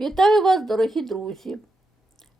Вітаю вас, дорогі друзі!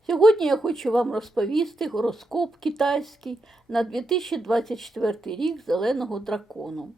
Сьогодні я хочу вам розповісти гороскоп китайський на 2024 рік зеленого дракону.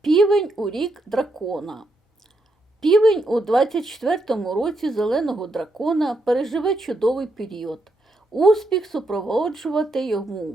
Півень у рік дракона. Півень у 24 році зеленого дракона переживе чудовий період. Успіх супроводжувати йому.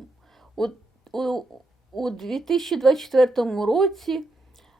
У, у, у 2024 році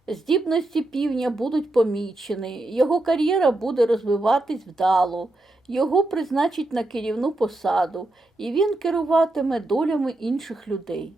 здібності півня будуть помічені, його кар'єра буде розвиватись вдало, його призначать на керівну посаду, і він керуватиме долями інших людей.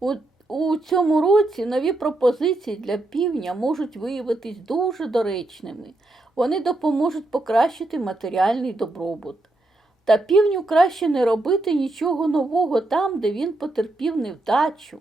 У, у цьому році нові пропозиції для півня можуть виявитись дуже доречними. Вони допоможуть покращити матеріальний добробут. Та півню краще не робити нічого нового там, де він потерпів невдачу.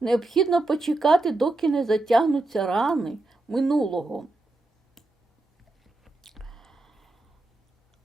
Необхідно почекати, доки не затягнуться рани минулого.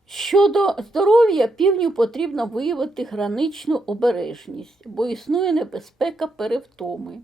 Щодо здоров'я, півню потрібно виявити граничну обережність, бо існує небезпека перевтоми.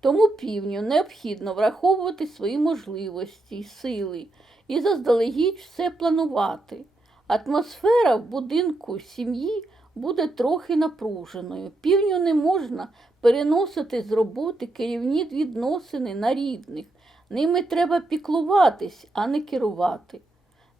Тому півню необхідно враховувати свої можливості, сили і заздалегідь все планувати. Атмосфера в будинку сім'ї буде трохи напруженою. Півню не можна переносити з роботи керівні відносини на рідних. Ними треба піклуватись, а не керувати.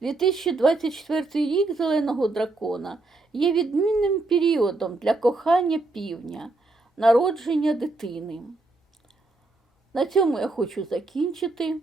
2024 рік зеленого дракона є відмінним періодом для кохання півня, народження дитини. На цьому я хочу закінчити.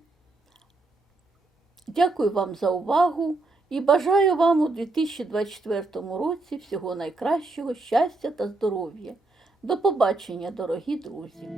Дякую вам за увагу і бажаю вам у 2024 році всього найкращого щастя та здоров'я. До побачення, дорогі друзі!